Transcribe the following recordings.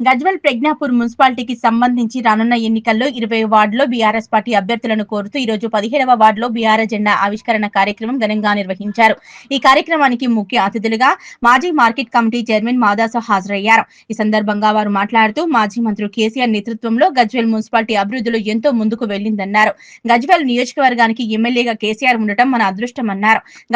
గజ్వల్ ప్రజ్ఞాపూర్ మున్సిపాలిటీకి సంబంధించి రానున్న ఎన్నికల్లో ఇరవై వార్డులో బీఆర్ఎస్ పార్టీ అభ్యర్థులను కోరుతూ ఈ రోజు పదిహేడవ వార్డులో బీఆర్ఎస్ జెండా ఆవిష్కరణ కార్యక్రమం ఘనంగా నిర్వహించారు. ఈ కార్యక్రమానికి ముఖ్య అతిథులుగా మాజీ మార్కెట్ కమిటీ చైర్మన్ మాదాసో హాజరయ్యారు. ఈ సందర్భంగా వారు మాట్లాడుతూ మాజీ మంత్రి కేసీఆర్ నేతృత్వంలో గజ్వెల్ మున్సిపాలిటీ అభివృద్ధిలో ఎంతో ముందుకు వెళ్ళిందన్నారు గజ్వెల్ నియోజకవర్గానికి ఎమ్మెల్యేగా కేసీఆర్ ఉండటం మన అదృష్టమన్నారు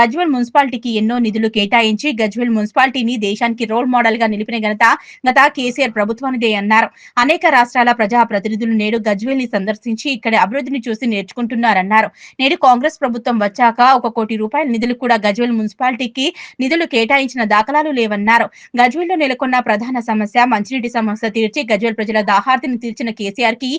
గజ్వెల్ మున్సిపాలిటీకి ఎన్నో నిధులు కేటాయించి గజ్వెల్ మున్సిపాలిటీని దేశానికి రోల్ మోడల్గా నిలిపిన ఘనత గత కేసీఆర్ ప్రభుత్వానిదే అన్నారు. అనేక రాష్ట్రాల ప్రజా ప్రతినిధులు నేడు గజ్వేల్ని సందర్శించి ఇక్కడ అభివృద్ధిని చూసి నేర్చుకుంటున్నారన్నారు. నేడు కాంగ్రెస్ ప్రభుత్వం వచ్చాక ఒక కోటి రూపాయల నిధులు కూడా గజ్వేల్ మున్సిపాలిటీకి నిధులు కేటాయించిన దాఖలాలు లేవన్నారు. గజ్వేల్లో నెలకొన్న ప్రధాన సమస్య మంచినీటి సమస్య తీర్చి గజ్వేల్ ప్రజల దాహార్తిని తీర్చిన కేసీఆర్కి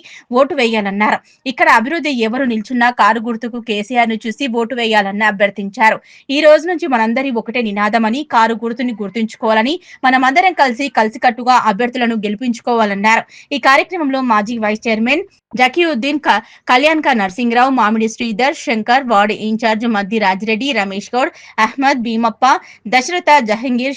ఓటు వేయాలన్నారు. ఇక్కడ అభివృద్ధి ఎవరు నిల్చున్నా కారు గుర్తుకు కేసీఆర్ను చూసి ఓటు వేయాలని అభ్యర్థించారు. ఈ రోజు నుంచి మనందరి ఒకటే నినాదమని కారు గుర్తుని గుర్తుంచుకోవాలని మనమందరం కలిసి కలిసికట్టుగా అభ్యర్థులను గెలిపించుకోవాలన్నారు. ఈ కార్యక్రమంలో మాజీ వైస్ చైర్మన్ జకీయుద్దీన్ క- కళ్యాణ్ క నరసింహరావు మామిడి శ్రీధర్ శంకర్ వార్డు ఇన్ఛార్జ్ మద్ది రాజిరెడ్డి రమేష్ గౌడ్ అహ్మద్ భీమప్ప దశరథ జహంగీర్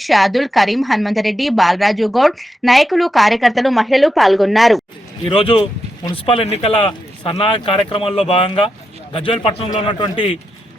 షాదుల్ కరీం హనుమంతరెడ్డి బాలరాజు గౌడ్ నాయకులు కార్యకర్తలు మహిళలు పాల్గొన్నారు. ఈరోజు మున్సిపల్ ఎన్నికల సన్నా కార్యక్రమాల్లో భాగంగా గజ్వేల్ పట్టణంలో ఉన్నటువంటి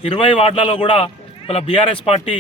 ఇరవై వార్డులలో కూడా వాళ్ళ బీఆర్ఎస్ పార్టీ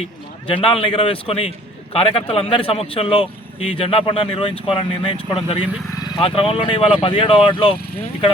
జెండాలను ఎగరవేసుకొని కార్యకర్తలందరి సమక్షంలో ఈ జెండా పండుగ నిర్వహించుకోవాలని నిర్ణయించుకోవడం జరిగింది. ఆ క్రమంలోనే ఇవాళ పదిహేడవ వార్డులో ఇక్కడ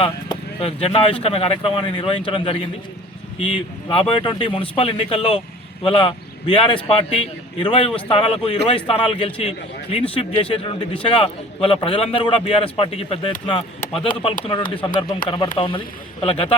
జెండా ఆవిష్కరణ కార్యక్రమాన్ని నిర్వహించడం జరిగింది. ఈ రాబోయేటువంటి మున్సిపల్ ఎన్నికల్లో ఇవాళ బీఆర్ఎస్ పార్టీ ఇరవై స్థానాలకు ఇరవై స్థానాలు గెలిచి క్లీన్ స్వీప్ చేసేటువంటి దిశగా ఇవాళ ప్రజలందరూ కూడా బీఆర్ఎస్ పార్టీకి పెద్ద ఎత్తున మద్దతు పలుకుతున్నటువంటి సందర్భం కనబడతా ఉన్నది. ఇవాళ గత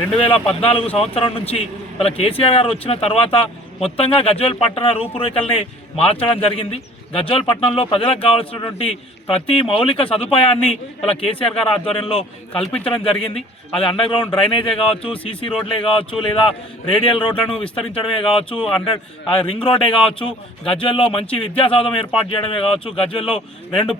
రెండు వేల పద్నాలుగు సంవత్సరం నుంచి ఇవాళ కేసీఆర్ గారు వచ్చిన తర్వాత మొత్తంగా గజ్వేల్ పట్టణ రూపురేఖల్ని మార్చడం జరిగింది. గజ్వేల్ పట్టణంలో ప్రజలకు కావాల్సినటువంటి ప్రతి మౌలిక సదుపాయాన్ని ఇలా కేసీఆర్ గారి ఆధ్వర్యంలో కల్పించడం జరిగింది. అది అండర్ గ్రౌండ్ డ్రైనేజే కావచ్చు సీసీ రోడ్లే కావచ్చు లేదా రేడియల్ రోడ్లను విస్తరించడమే కావచ్చు అండర్ రింగ్ రోడ్డే కావచ్చు గజ్వెల్లో మంచి విద్యాసౌధం ఏర్పాటు చేయడమే కావచ్చు గజ్వెల్లో రెండు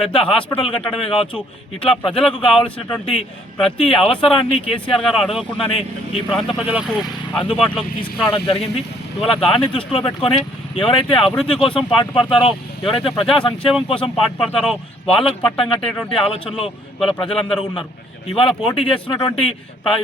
పెద్ద హాస్పిటల్ కట్టడమే కావచ్చు ఇట్లా ప్రజలకు కావాల్సినటువంటి ప్రతి అవసరాన్ని కేసీఆర్ గారు అడగకుండానే ఈ ప్రాంత ప్రజలకు అందుబాటులోకి తీసుకురావడం జరిగింది. ఇవాళ దాన్ని దృష్టిలో పెట్టుకొని ఎవరైతే అభివృద్ధి కోసం పాటుపడతారో ఎవరైతే ప్రజా సంక్షేమం కోసం పాటుపడతారో వాళ్ళకు పట్టం కట్టేటువంటి ఆలోచనలో ఇవాళ ప్రజలందరూ ఉన్నారు. ఇవాళ పోటీ చేస్తున్నటువంటి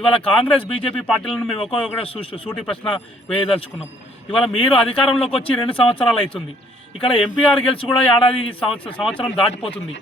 ఇవాళ కాంగ్రెస్ బీజేపీ పార్టీలను మేము ఒక్కొక్కటి సూటి ప్రశ్న వేయదలుచుకున్నాం. ఇవాళ మీరు అధికారంలోకి వచ్చి రెండు సంవత్సరాలు అవుతుంది. ఇక్కడ ఎంపీఆర్ గెలిచి కూడా ఏడాది సంవత్సరం సంవత్సరం దాటిపోతుంది.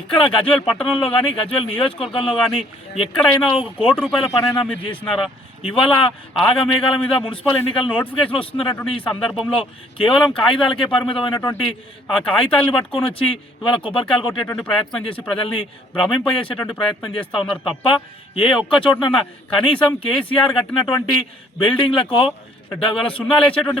ఇక్కడ గజ్వేల్ పట్టణంలో కానీ గజ్వేల్ నియోజకవర్గంలో కానీ ఎక్కడైనా ఒక కోటి రూపాయల పనైనా మీరు చేసినారా? ఇవాళ ఆగమేఘాల మీద మున్సిపల్ ఎన్నికల నోటిఫికేషన్ వస్తున్నటువంటి ఈ సందర్భంలో కేవలం కాగితాలకే పరిమితమైనటువంటి ఆ కాగితాలని పట్టుకొని వచ్చి ఇవాళ కొబ్బరికాయలు కొట్టేటువంటి ప్రయత్నం చేసి ప్రజల్ని భ్రమింపజేసేటువంటి ప్రయత్నం చేస్తూ ఉన్నారు తప్ప ఏ ఒక్క చోటనన్నా కనీసం కేసీఆర్ కట్టినటువంటి బిల్డింగ్లకో డ- వాళ్ళ సున్నాలు వేసేటువంటి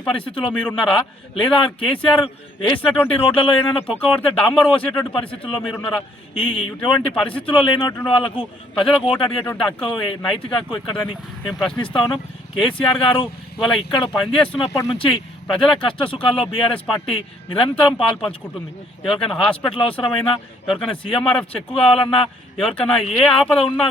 పరిస్థితిలో మీరున్నారా? లేదా కేసీఆర్ వేసినటువంటి రోడ్లలో ఏమైనా పొక్క పడితే డాంబర్ పోసేటువంటి పరిస్థితుల్లో మీరున్నారా? ఈ ఇటువంటి పరిస్థితుల్లో లేనటువంటి వాళ్ళకు ప్రజలకు ఓటు అడిగేటువంటి హక్కు నైతిక హక్కు ఎక్కడని మేము ప్రశ్నిస్తా ఉన్నాం. కేసీఆర్ గారు ఇవాళ ఇక్కడ పనిచేస్తున్నప్పటి నుంచి ప్రజల కష్ట సుఖాల్లో బీఆర్ఎస్ పార్టీ నిరంతరం పాలు పంచుకుంటుంది. ఎవరికైనా హాస్పిటల్ అవసరమైనా ఎవరికైనా సీఎంఆర్ఎఫ్ చెక్కు కావాలన్నా ఎవరికైనా ఏ ఆపద ఉన్నా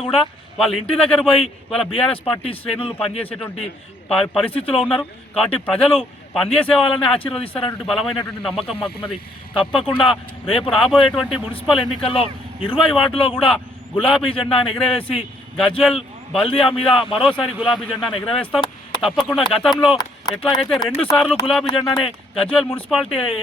కూడా వాళ్ళ ఇంటి దగ్గర పోయి వాళ్ళ బీఆర్ఎస్ పార్టీ శ్రేణులు పనిచేసేటువంటి ప- పరిస్థితిలో ఉన్నారు. కాబట్టి ప్రజలు పనిచేసే వాళ్ళని ఆశీర్వదిస్తారనేటువంటి బలమైనటువంటి నమ్మకం మాకున్నది. తప్పకుండా రేపు రాబోయేటువంటి మున్సిపల్ ఎన్నికల్లో ఇరవై వార్డులో కూడా గులాబీ జెండాను ఎగరవేసి గజ్వెల్ బల్దియా మీద మరోసారి గులాబీ జెండాను ఎగరవేస్తాం. తప్పకుండా గతంలో ఎట్లాగైతే రెండు సార్లు గులాబీ జెండానే గజ్వేల్ మున్సిపాలిటీ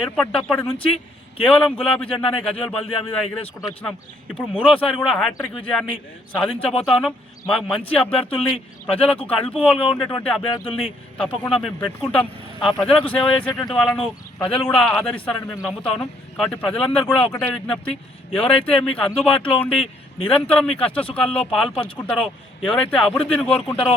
ఏర్పడ్డప్పటి నుంచి కేవలం గులాబీ జెండానే గజ్వేల్ బల్దియా మీద ఎగిరేసుకుంటూ వచ్చినాం. ఇప్పుడు మూడోసారి కూడా హ్యాట్రిక్ విజయాన్ని సాధించబోతా ఉన్నాం. మా మంచి అభ్యర్థుల్ని ప్రజలకు కలుపుగోలుగా ఉండేటువంటి అభ్యర్థుల్ని తప్పకుండా మేము పెట్టుకుంటాం. ఆ ప్రజలకు సేవ చేసేటువంటి వాళ్ళను ప్రజలు కూడా ఆదరిస్తారని మేము నమ్ముతా ఉన్నాం. కాబట్టి ప్రజలందరూ కూడా ఒకటే విజ్ఞప్తి ఎవరైతే మీకు అందుబాటులో ఉండి నిరంతరం మీ కష్ట సుఖాల్లో పాలు పంచుకుంటారో ఎవరైతే అభివృద్ధిని కోరుకుంటారో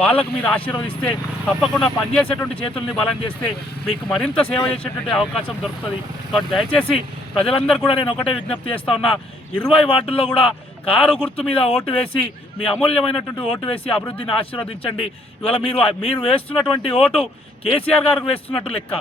వాళ్ళకు మీరు ఆశీర్వదిస్తే తప్పకుండా పనిచేసేటువంటి చేతుల్ని బలం చేస్తే మీకు మరింత సేవ చేసేటువంటి అవకాశం దొరుకుతుంది. కాబట్టి దయచేసి ప్రజలందరూ కూడా నేను ఒకటే విజ్ఞప్తి చేస్తా ఉన్నా ఇరవై వార్డుల్లో కూడా కారు గుర్తు మీద ఓటు వేసి మీ అమూల్యమైనటువంటి ఓటు వేసి అభివృద్ధిని ఆశీర్వదించండి. ఇవాళ మీరు మీరు వేస్తున్నటువంటి ఓటు కేసీఆర్ గారికి వేస్తున్నట్టు లెక్క.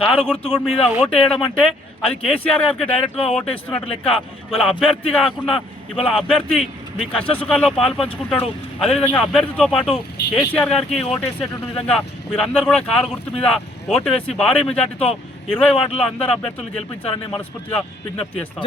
కారు గుర్తు మీద ఓటు వేయడం అంటే అది కేసీఆర్ గారికి డైరెక్ట్గా ఓటు వేస్తున్నట్టు లెక్క. ఇవాళ అభ్యర్థి కాకుండా ఇవాళ అభ్యర్థి మీ కష్ట సుఖాల్లో పాలు పంచుకుంటాడు. అదేవిధంగా అభ్యర్థితో పాటు కేసీఆర్ గారికి ఓటేసేటువంటి విధంగా మీరందరూ కూడా కారు గుర్తు మీద ఓటు వేసి భారీ మెజార్టీతో ఇరవై వార్డులో అందరు అభ్యర్థులను గెలిపించాలని మనస్ఫూర్తిగా విజ్ఞప్తి చేస్తాం.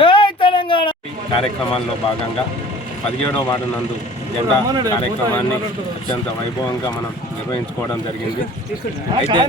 కార్యక్రమాల్లో భాగంగా పదిహేడవ వార్డు నందు జెండా కార్యక్రమాన్ని అత్యంత వైభవంగా మనం నిర్వహించుకోవడం జరిగింది. అయితే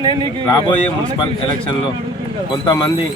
రాబోయే మున్సిపల్ ఎలక్షన్లో కొంతమంది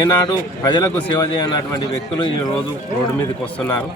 ఏనాడు ప్రజలకు సేవ చేయనటువంటి వ్యక్తులు ఈ రోజు రోడ్డు మీదకి వస్తున్నారు.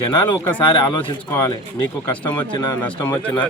జనాలు ఒక్కసారి ఆలోచించుకోవాలి. మీకు కష్టం వచ్చినా నష్టం వచ్చినా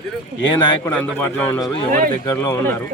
ఏ నాయకుడు అందుబాటులో ఉన్నారు ఎవరి దగ్గరలో ఉన్నారు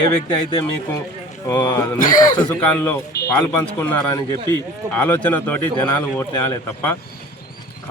ఏ వ్యక్తి అయితే మీకు కష్ట సుఖాల్లో పాలు పంచుకున్నారని చెప్పి ఆలోచనతోటి జనాలు ఓట్లేయాలి తప్ప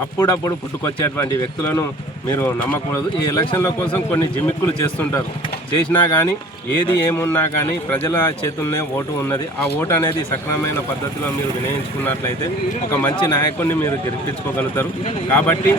అప్పుడప్పుడు పుట్టుకొచ్చేటువంటి వ్యక్తులను మీరు నమ్మకూడదు. ఈ ఎలక్షన్ల కోసం కొన్ని జిమ్మిక్కులు చేస్తుంటారు. చేసినా కానీ ఏది ఏమున్నా కానీ ప్రజల చేతుల్లోనే ఓటు ఉన్నది. ఆ ఓటు అనేది సక్రమమైన పద్ధతిలో మీరు వినియోగించుకున్నట్లయితే ఒక మంచి నాయకుడిని మీరు గెలిపించుకోగలుగుతారు. కాబట్టి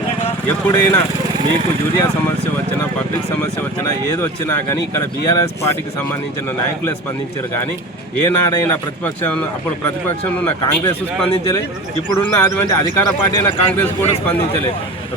ఎప్పుడైనా మీకు యూరియా సమస్య వచ్చినా పబ్లిక్ సమస్య వచ్చినా ఏది వచ్చినా కానీ ఇక్కడ బీఆర్ఎస్ పార్టీకి సంబంధించిన నాయకులే స్పందించారు కానీ ఏనాడైనా ప్రతిపక్షంలో అప్పుడు ప్రతిపక్షంలో ఉన్న కాంగ్రెస్ స్పందించలే ఇప్పుడున్న అటువంటి అధికార పార్టీ అయిన కాంగ్రెస్ కూడా స్పందించలే.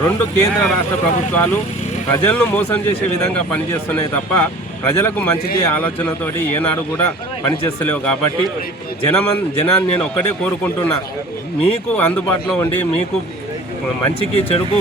రెండు కేంద్ర రాష్ట్ర ప్రభుత్వాలు ప్రజలను మోసం చేసే విధంగా పనిచేస్తున్నాయి తప్ప ప్రజలకు మంచిది ఆలోచనతోటి ఏనాడు కూడా పనిచేస్తలేవు కాబట్టి జనమన్ జనాన్ని నేను ఒక్కటే కోరుకుంటున్నా. మీకు అందుబాటులో ఉండి మీకు మంచికి చెడుకు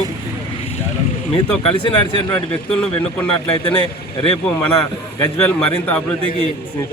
మీతో కలిసి నడిచేటువంటి వ్యక్తులను వెన్నుకున్నట్లయితేనే రేపు మన గజ్వెల్ మరింత అభివృద్ధికి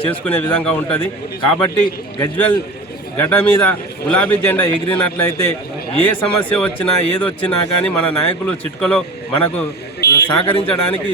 చేసుకునే విధంగా ఉంటుంది. కాబట్టి గజ్వెల్ గడ్డ మీద గులాబీ జెండా ఎగిరినట్లయితే ఏ సమస్య వచ్చినా ఏదొచ్చినా కానీ మన నాయకులు చిట్కలో మనకు సహకరించడానికి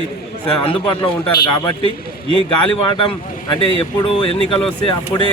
అందుబాటులో ఉంటారు. కాబట్టి ఈ గాలివాటం అంటే ఎప్పుడు ఎన్నికలు వస్తే అప్పుడే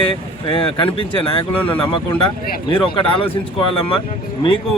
కనిపించే నాయకులను నమ్మకుండా మీరు ఒక్కటి ఆలోచించుకోవాలమ్మా. మీకు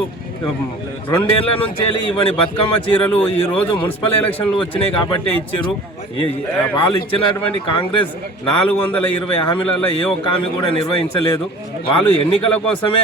రెండేళ్ళ నుంచి వెళ్ళి ఇవని బతుకమ్మ చీరలు ఈ రోజు మున్సిపల్ ఎలక్షన్లు వచ్చినాయి కాబట్టి ఇచ్చారు ఈ- వాళ్ళు ఇచ్చినటువంటి కాంగ్రెస్ నాలుగు వందల ఇరవై హామీలలో ఏ ఒక్క హామీ కూడా నిర్వహించలేదు. వాళ్ళు ఎన్నికల కోసమే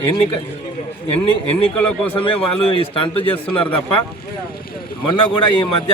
ఎన్నిక ఎన్ని ఎన్నికల కోసమే వాళ్ళు ఈ స్టంట్ చేస్తున్నారు తప్ప మొన్న కూడా ఈ మధ్య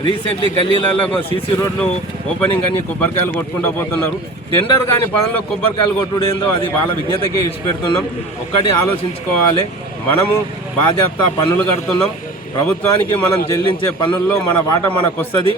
రీసెంట్లీ గల్లీలలో సీసీ రోడ్లు ఓపెనింగ్ అని కొబ్బరికాయలు కొట్టుకుంటూ పోతున్నారు. టెండర్ కాని పనుల్లో కొబ్బరికాయలు కొట్టుడు ఏందో అది వాళ్ళ విజ్ఞతకే ఇచ్చిపెడుతున్నాం ఒక్కటి ఆలోచించుకోవాలి. మనము బాధ్యత పన్నులు కడుతున్నాం. ప్రభుత్వానికి మనం చెల్లించే పన్నుల్లో మన వాట మనకు వస్తుంది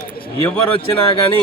ఎవరు వచ్చినా కానీ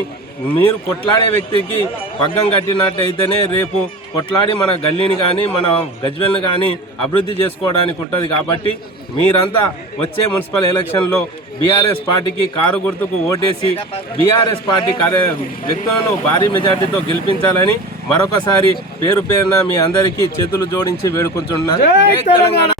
మీరు కొట్లాడే వ్యక్తికి పగ్గం కట్టినట్టయితేనే రేపు కొట్లాడి మన గల్లీని కానీ మన గజ్వెల్ని కానీ అభివృద్ధి చేసుకోవడానికి ఉంటుంది కాబట్టి మీరంతా వచ్చే మున్సిపల్ ఎలక్షన్లో బీఆర్ఎస్ పార్టీకి కారు గుర్తుకు ఓటేసి బీఆర్ఎస్ పార్టీ కార్య వ్యక్తులను భారీ మెజార్టీతో గెలిపించాలని మరొకసారి పేరు పేరున మీ అందరికీ చేతులు జోడించి వేడుకుంటున్నాను.